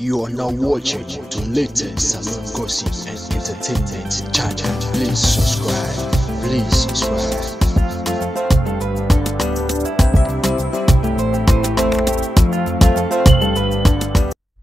You are now watching the latest salon gossip and entertainment channel. Please subscribe. Please subscribe.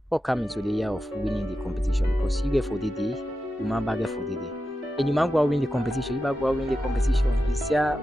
all come into the year of winning the competition because you get for the day, you man bag for the day. And you man go win the competition, you man go win the competition. It's yeah,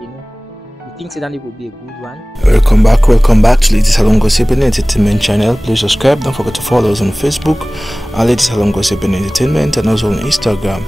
you know, you think that it will be a good one. Welcome back, welcome back to Ladies Salon Gossip and Entertainment channel. Please subscribe, don't forget to follow us on Facebook, our Ladies Salon Gossip and Entertainment, and also on Instagram,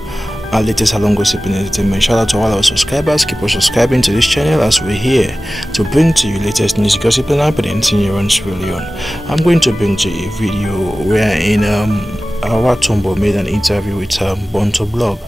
our Ladies Salon Gossip and Entertainment. Shout out to all our subscribers, keep on subscribing to this channel as we're here to bring to you latest news, gossip, and happenings in your own Sierra. I'm going to bring to you a video wherein um, Hawa Tombo made an interview with um, Bonto Blog,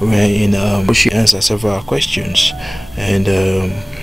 wherein um, she answered several questions and um,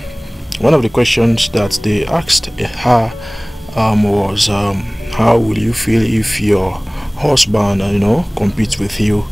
one of the questions that they asked her um, was um, how will you feel if your husband you know competes with you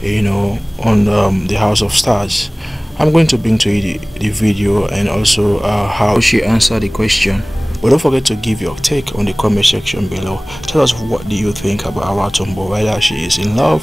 you know on um, the house of stars? I'm going to bring to you the, the video and also uh, how she answered the question. But don't forget to give your take on the comment section below. Tell us what do you think about Hawa tombo whether she is in love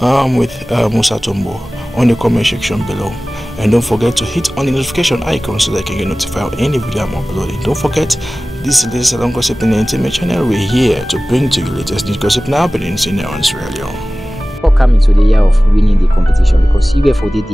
um, with uh, musa tombo on the comment section below and don't forget to hit on the notification icon so that you can get notified of any video I'm uploading. Don't forget, this is the Salon Gossip and Entertainment channel. We're here to bring to you latest news gossip and happenings in your Sierra Leone. All come into the year of winning the competition because you get for the day,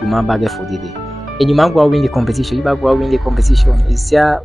you man bag for the day. And you man go out win the competition, you man go out win the competition. It's yeah,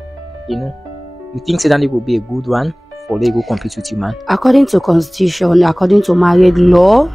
you know, you think so that it will be a good one for they go compete with you, man. according to constitution according to married law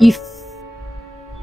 if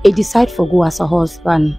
he decide for go as a husband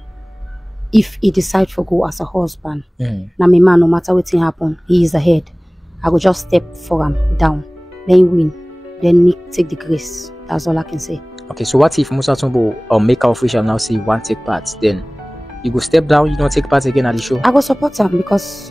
if he decide for go as a husband Mm. na me man no matter wetin happen he is ahead i go just step for him down then win then take the grace that's all i can say Okay, so what if Musa Tombo or make her official now say want take part? Then you go step down, you don't take part again at the show. i go support him because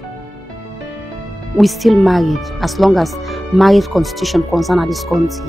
we still married as long as marriage constitution concern at this country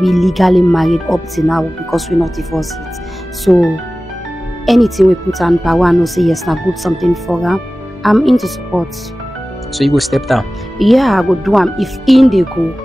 we legally married up to now because we're not divorced it. So anything we put on power and say yes na good something for her, i'm into support. So you go step down. yeah i go do am. If in they go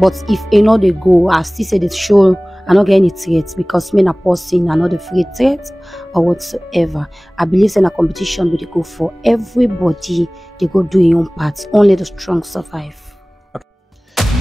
but if e no dey go i still say the show I not get any threat because me na person i no dey fear threat or whatsoever. I believe in a competition we dey go for. Everybody they go do your own part. Only the strong survive.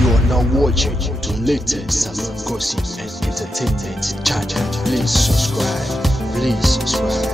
You are now watching the latest salon gossip and entertainment channel. Please subscribe. Please subscribe.